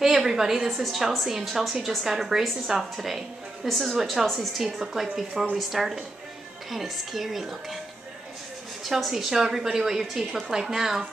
Hey everybody, this is Chelsea and Chelsea just got her braces off today. This is what Chelsea's teeth looked like before we started. Kind of scary looking. Chelsea, show everybody what your teeth look like now.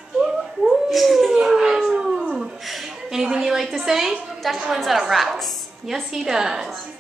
Anything you like to say? Dr. Lanzetta rocks. Yes, he does.